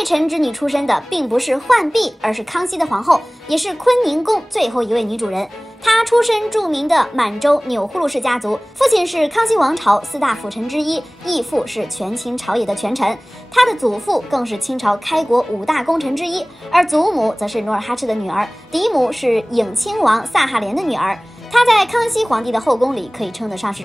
罪臣之女出身的并不是浣碧，而是康熙的皇后，也是坤宁宫最后一位女主人。她出身著名的满洲钮祜禄氏家族，父亲是康熙王朝四大辅臣之一，义父是权倾朝野的权臣，他的祖父更是清朝开国五大功臣之一，而祖母则是努尔哈赤的女儿，嫡母是颖亲王萨哈连的女儿。她在康熙皇帝的后宫里可以称得上是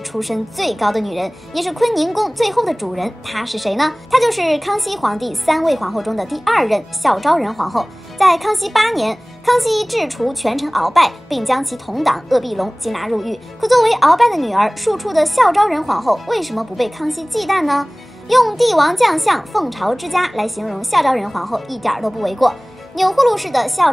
出身最高的女人，也是坤宁宫最后的主人。她是谁呢？她就是康熙皇帝三位皇后中的第二任孝昭仁皇后。在康熙八年，康熙治除权臣鳌拜，并将其同党鄂必龙缉拿入狱。可作为鳌拜的女儿，庶出的孝昭仁皇后为什么不被康熙忌惮呢？用帝王将相、凤朝之家来形容孝昭仁皇后，一点都不为过。钮祜禄氏的孝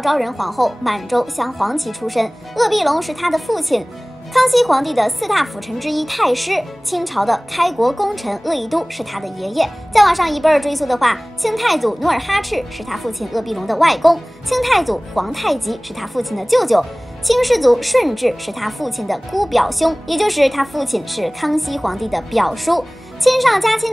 昭仁皇后，满洲镶黄旗出身，鄂必龙是她的父亲。康熙皇帝的四大辅臣之一太师，清朝的开国功臣鄂亦都是他的爷爷。再往上一辈儿追溯的话，清太祖努尔哈赤是他父亲鄂必龙的外公，清太祖皇太极是他父亲的舅舅，清世祖顺治是他父亲的姑表兄，也就是他父亲是康熙皇帝的表叔。亲上加亲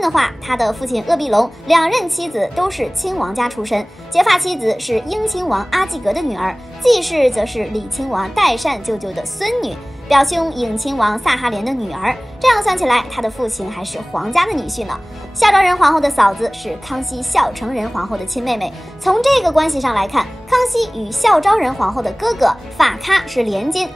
的话，他的父亲鄂必龙两任妻子都是亲王家出身，结发妻子是英亲王阿济格的女儿，继室则是李亲王代善舅舅的孙女。表兄颖亲王萨哈连的女儿，这样算起来，他的父亲还是皇家的女婿呢。孝昭仁皇后的嫂子是康熙孝成仁皇后的亲妹妹。从这个关系上来看，康熙与孝昭仁皇后的哥哥法喀是连襟。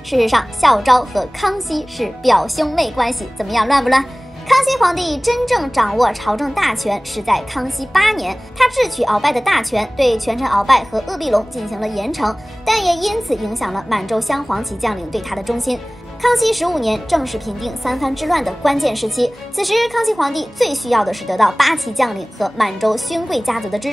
事实上，孝昭和康熙是表兄妹关系，怎么样，乱不乱？康熙皇帝真正掌握朝政大权是在康熙八年，他智取鳌拜的大权，对权臣鳌拜和鄂必龙进行了严惩，但也因此影响了满洲镶黄旗将领对他的忠心。康熙十五年正是平定三藩之乱的关键时期，此时康熙皇帝最需要的是得到八旗将领和满洲勋贵家族的支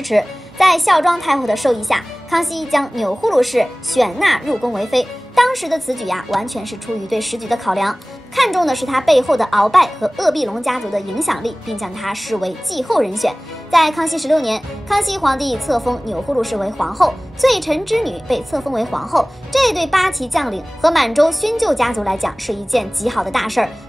持。在孝庄太后的授意下，康熙将钮祜禄氏选纳入宫为妃。当时的此举呀，完全是出于对时局的考量，看重的是他背后的鳌拜和鄂必龙家族的影响力，并将他视为继后人选。在康熙十六年，康熙皇帝册封钮祜禄氏为皇后，罪臣之女被册封为皇后，这对八旗将领和满洲勋旧家族来讲是一件极好的大事儿，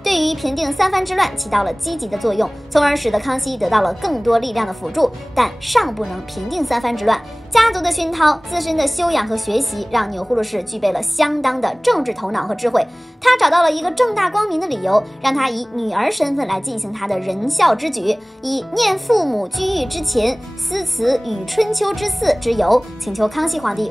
对于平定三藩之乱起到了积极的作用，从而使得康熙得到了更多力量的辅助，但尚不能平定三藩之乱。家族的熏陶、自身的修养和学习，让钮祜禄氏具备了相当的政治头脑和智慧。他找到了一个正大光明的理由，让他以女儿身份来进行他的仁孝之举，以念父母居遇之情，思慈与春秋之祀之由，请求康熙皇帝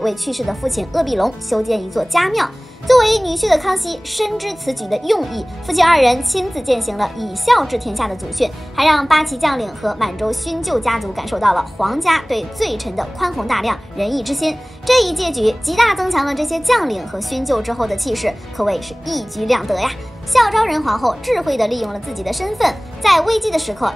为去世的父亲鄂必龙修建一座家庙。作为女婿的康熙深知此举的用意，夫妻二人亲自践行了以孝治天下的祖训，还让八旗将领和满洲勋旧家族感受到了皇家对罪臣的宽宏大量、仁义之心。这一借举极大增强了这些将领和勋旧之后的气势，可谓是一举两得呀。孝昭仁皇后智慧地利用了自己的身份，在危机的时刻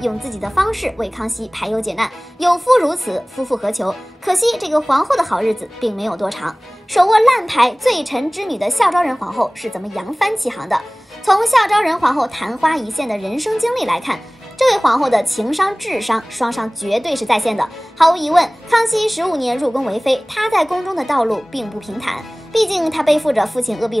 用自己的方式为康熙排忧解难。有夫如此，夫复何求？可惜这个皇后的好日子并没有多长。手握烂牌罪臣之女的孝昭仁皇后是怎么扬帆起航的？从孝昭仁皇后昙花一现的人生经历来看，这位皇后的情商、智商双商绝对是在线的。毫无疑问，康熙十五年入宫为妃，她在宫中的道路并不平坦。毕竟她背负着父亲鄂必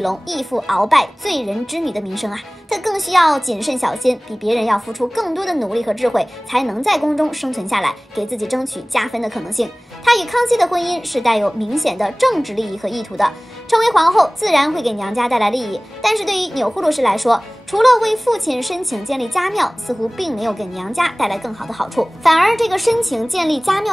龙、义父鳌拜罪人之女的名声啊，她更需要谨慎小心，比别人要付出更多的努力和智慧，才能在宫中生存下来，给自己争取加分的可能性。她与康熙的婚姻是带有明显的政治利益和意图的，成为皇后自然会给娘家带来利益，但是对于钮祜禄氏来说，除了为父亲申请建立家庙，似乎并没有给娘家带来更好的好处，反而这个申请建立家庙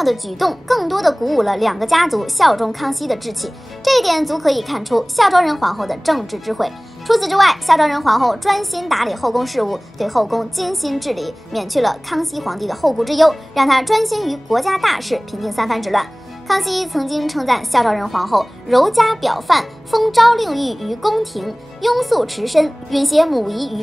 的举动，更多的鼓舞了两个家族效忠康熙的志气，这一点足可以看出孝昭仁皇后的政治智慧。除此之外，孝昭仁皇后专心打理后宫事务，对后宫精心治理，免去了康熙皇帝的后顾之忧，让他专心于国家大事，平定三藩之乱。康熙曾经称赞孝昭仁皇后柔家表范，封昭令御于宫廷，庸素持身，允携母仪于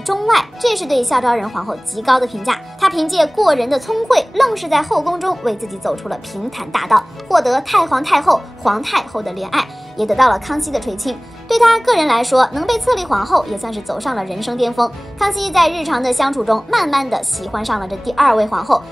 中外，这是对孝昭仁皇后极高的评价。她凭借过人的聪慧，愣是在后宫中为自己走出了平坦大道，获得太皇太后、皇太后的怜爱，也得到了康熙的垂青。对她个人来说，能被册立皇后，也算是走上了人生巅峰。康熙在日常的相处中，慢慢的喜欢上了这第二位皇后。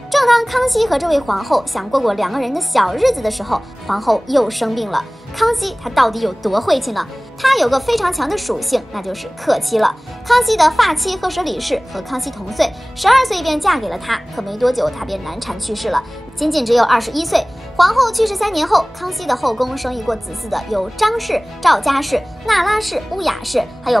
正当康熙和这位皇后想过过两个人的小日子的时候，皇后又生病了。康熙他到底有多晦气呢？他有个非常强的属性，那就是克妻了。康熙的发妻赫舍里氏和康熙同岁，十二岁便嫁给了他，可没多久他便难产去世了，仅仅只有二十一岁。皇后去世三年后，康熙的后宫生育过子嗣的有张氏、赵家氏、那拉氏、乌雅氏，还有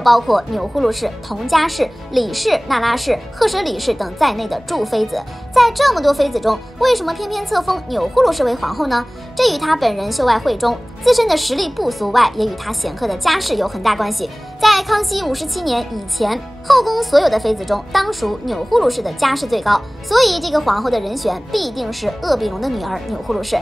包括钮祜禄氏、佟家氏、李氏、那拉氏、赫舍里氏等在内的诸妃子。在这么多妃子中，为什么偏偏册封钮祜禄氏为皇后呢？这与她本人秀外慧中、自身的实力不俗外，也与他显赫的家世有很大关系。在康熙五十七年以前，后宫所有的妃子中，当属钮祜禄氏的家世最高，所以这个皇后的人选必定是鄂必隆的女儿钮祜禄氏。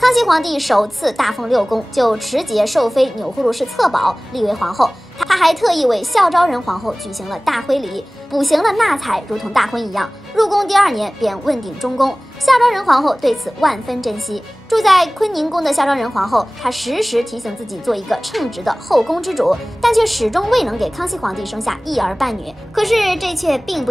康熙皇帝首次大封六宫，就持节受妃钮祜禄氏册宝立为皇后。他还特意为孝昭仁皇后举行了大婚礼，补行了纳采，如同大婚一样。入宫第二年便问鼎中宫，孝昭仁皇后对此万分珍惜。住在坤宁宫的孝昭仁皇后，她时时提醒自己做一个称职的后宫之主，但却始终未能给康熙皇帝生下一儿半女。可是这却并不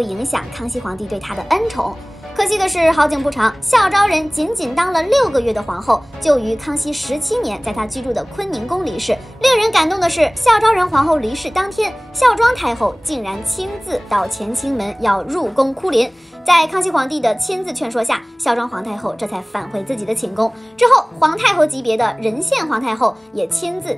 影响康熙皇帝对她的恩宠。可惜的是，好景不长，孝昭仁仅仅当了六个月的皇后，就于康熙十七年在她居住的坤宁宫离世。令人感动的是，孝昭仁皇后离世当天，孝庄太后竟然亲自到乾清门要入宫哭灵。在康熙皇帝的亲自劝说下，孝庄皇太后这才返回自己的寝宫。之后，皇太后级别的仁献皇太后也亲自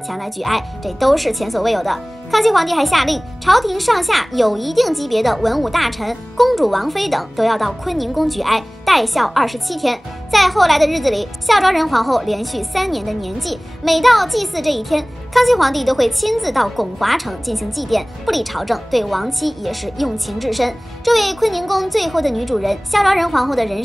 前来举哀，这都是前所未有的。康熙皇帝还下令，朝廷上下有一定级别的文武大臣、公主、王妃等都要到坤宁宫举哀，待孝二十七天。在后来的日子里，孝庄仁皇后连续三年的年祭，每到祭祀这一天，康熙皇帝都会亲自到巩华城进行祭奠，不理朝政，对亡妻也是用情至深。这位坤宁宫最后的女主人，孝昭仁皇后的人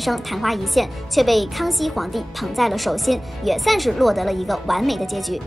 生昙花一现，却被康熙皇帝捧在了手心，也算是落得了一个完美的结局。